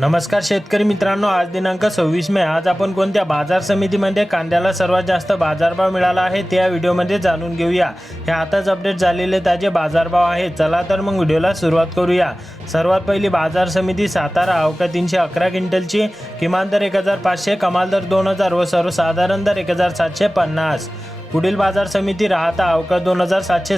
नमस्कार शेतकरी मित्रांनो आज दिनांक सव्वीस मे. आज आपण कोणत्या बाजार समितीमध्ये कांद्याला सर्वात जास्त बाजारभाव मिळाला आहे ते या व्हिडिओमध्ये जाणून घेऊया. हे आताच अपडेट झालेले ताजे बाजारभाव आहेत. चला तर मग व्हिडिओला सुरुवात करूया. सर्वात पहिली बाजार समिती सातारा अवका तीनशे अकरा क्विंटलची किमान दर एक हजार पाचशे कमाल दर दोन हजार व सर्वसाधारण दर एक हजार सातशे पन्नास. पुढील बाजार समिती राहता अवका दोन हजार सातशे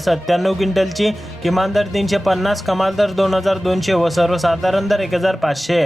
सत्त्याण्णव क्विंटलची किमान दर तीनशे पन्नास कमाल दर दोन हजार दोनशे व सर्वसाधारण दर एक हजार पाचशे.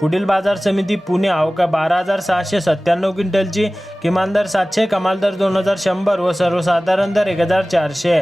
पुढील बाजार समिती पुणे अवका बारा हजार सहाशे सत्त्याण्णव क्विंटलची किमान दर सातशे कमाल दर दोन हजार शंभर व सर्वसाधारण दर एक हजार चारशे.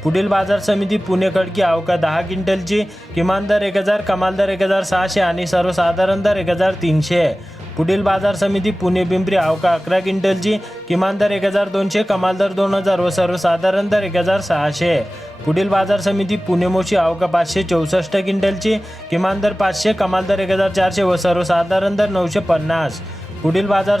पुढील बाजार समिती पुणे खडकी अवका दहा क्विंटलची किमान दर एक हजार कमाल दर एक हजार सहाशे आणि सर्वसाधारण दर एक हजार तीनशे. पुढील बाजार समिती पुणे पिंपरी अवका अकरा क्विंटलची किमान दर एक हजार दोनशे कमाल दर दोन हजार व सर्वसाधारण दर एक हजार सहाशे. पुढील बाजार समिती पुणे मोशी अवका पाचशे चौसष्ट क्विंटलची किमान दर पाचशे कमाल दर एक हजार चारशे व सर्वसाधारण दर नऊशे पन्नास. पुढील बाजार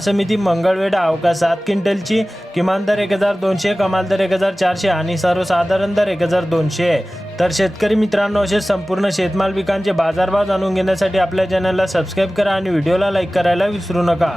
समिती मंगळवेढा अवका सात क्विंटलची किमान दर एक हजार दोनशे कमाल दर एक हजार चारशे आणि सर्वसाधारण दर एक हजार दोनशे. तर शेतकरी मित्रांनो असे संपूर्ण शेतमाल पिकांचे बाजारभाव जाणून घेण्यासाठी आपल्या चॅनलला सबस्क्राईब करा आणि व्हिडिओला लाईक करायला विसरू नका.